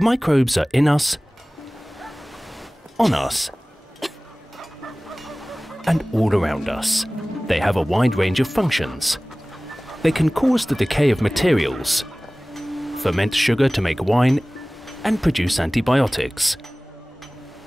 Microbes are in us, on us, and all around us. They have a wide range of functions. They can cause the decay of materials, ferment sugar to make wine, and produce antibiotics.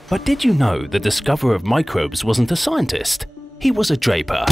But did you know the discoverer of microbes wasn't a scientist? He was a draper.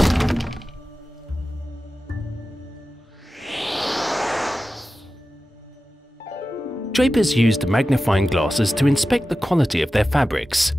Drapers used magnifying glasses to inspect the quality of their fabrics.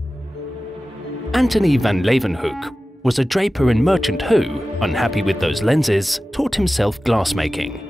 Antonie van Leeuwenhoek was a draper and merchant who, unhappy with those lenses, taught himself glassmaking.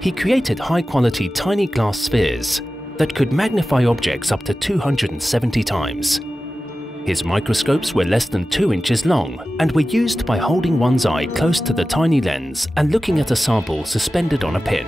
He created high-quality tiny glass spheres that could magnify objects up to 270 times. His microscopes were less than 2 inches long and were used by holding one's eye close to the tiny lens and looking at a sample suspended on a pin.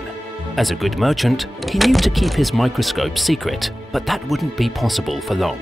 As a good merchant, he knew to keep his microscope secret, but that wouldn't be possible for long.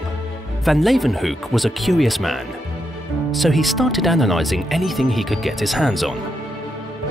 Van Leeuwenhoek was a curious man, so he started analysing anything he could get his hands on.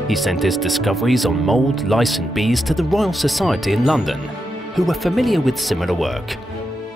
He sent his discoveries on mould, lice and bees to the Royal Society in London, who were familiar with similar work.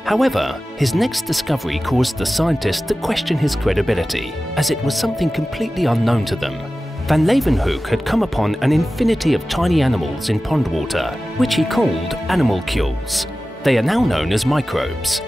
However, his next discovery caused the scientists to question his credibility, as it was something completely unknown to them Van Leeuwenhoek had come upon an infinity of tiny animals in pond water, which he called animalcules. They are now known as microbes.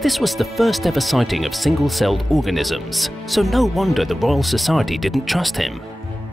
This was the first ever sighting of single-celled organisms, so no wonder the Royal Society didn't trust him.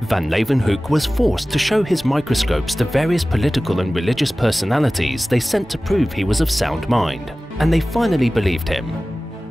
Van Leeuwenhoek was forced to show his microscopes to various political and religious personalities they sent to prove he was of sound mind, and they finally believed him.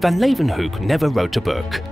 Van Leeuwenhoek never wrote a book,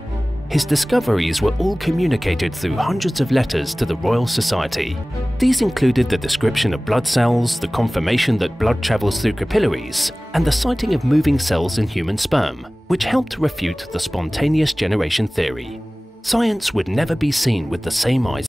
his discoveries were all communicated through hundreds of letters to the Royal Society. These included the description of blood cells, the confirmation that blood travels through capillaries, and the sighting of moving cells in human sperm, which helped refute the spontaneous generation theory. Science would never be seen with the same eyes